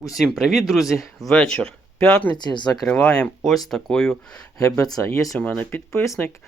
Усім привіт, друзі! Вечір п'ятниці закриваємо ось такою ГБЦ. Є у мене підписник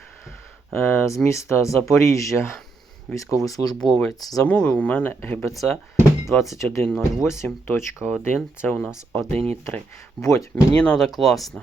е, з міста Запоріжжя, військовий службовець. Замовив у мене ГБЦ 2108.1. Це у нас 1.3. Будь, мені треба класно.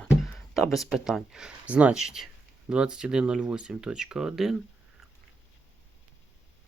Та без питань. Значить, 2108.1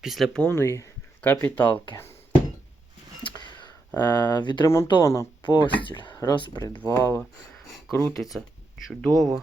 після повної капіталки. Е, відремонтована постіль, розпредвала, крутиться чудово.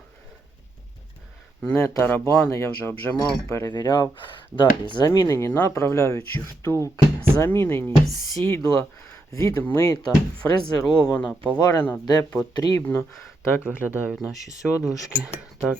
Не тарабани, я вже обжимав, перевіряв. Далі замінені направляючі втулки, замінені сідла, відмита, фрезерована, поварена де потрібно. Так виглядають наші сьодлишки. Так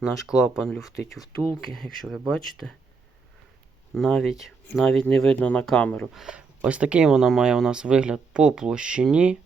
наш клапан люфтить у втулки, якщо ви бачите. Навіть, навіть не видно на камеру. Ось такий вона має у нас вигляд по площині.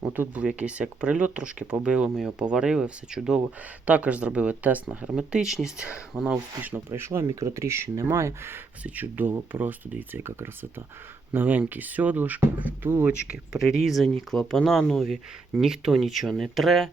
Отут був якийсь як прильот, трошки побило, ми його поварили, все чудово. Також зробили тест на герметичність. Вона успішно пройшла, мікротріщин немає. Все чудово, просто дивіться, яка красота. Новенькі сьодлишки, втулочки, прирізані, клапана нові, ніхто нічого не тре.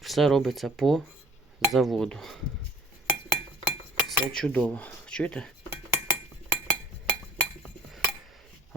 Все робиться по заводу. Все чудово. Чуєте?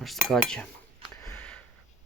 Аж скаче.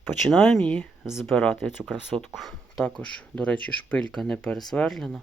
Починаємо її збирати, цю красотку. Також, до речі, шпилька не пересверлена.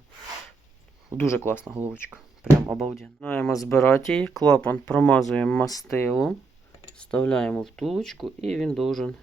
Дуже класна головочка. Прям обалденно. Починаємо збирати її. Клапан промазуємо мастилом. Вставляємо втулочку і він должен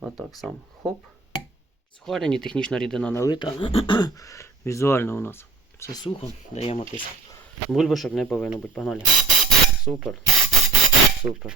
отак сам. Хоп. Сухарені, технічна рідина налита. Візуально у нас все сухо. Даємо тиск. Бульбашок не повинно бути. Погнали. Супер. Супер.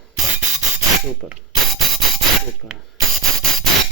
Супер. Супер.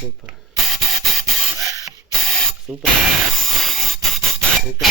Супер. Супер. Супер.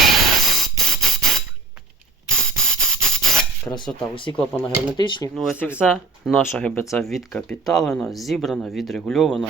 Красота. Усі клапани герметичні. Ну ось і все. Наша ГБЦ відкапіталена, зібрана, відрегульована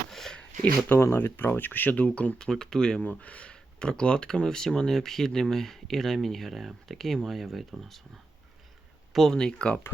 і готова на відправочку. Ще доукомплектуємо прокладками всіма необхідними і ремінь ГРМ. Такий має вид у нас вона. Повний кап.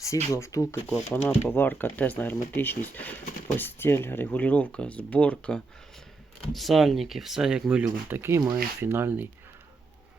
Сідла, втулки, клапана, поварка, тест на герметичність, постіль, регулювання, зборка, сальники, все як ми любимо. Такий має фінальний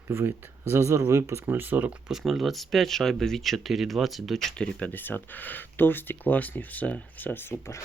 вид. Зазор випуск 0,40, впуск 0,25, шайби від 4,20 до 4,50. Товсті, класні, все, все супер.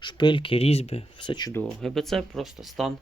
Шпильки, різьби, все чудово. ГБЦ просто стан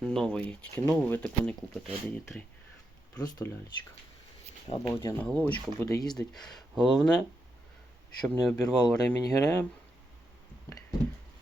нової. Тільки нову ви таку не купите 1,3. Просто лялечка. Обалденна головочка буде їздити. Головне, щоб не обірвало ремінь ГРМ.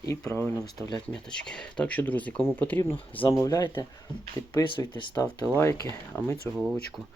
І правильно виставляти меточки. Так що, друзі, кому потрібно, замовляйте, підписуйтесь, ставте лайки, а ми цю головочку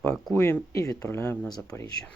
пакуємо і відправляємо на Запоріжжя.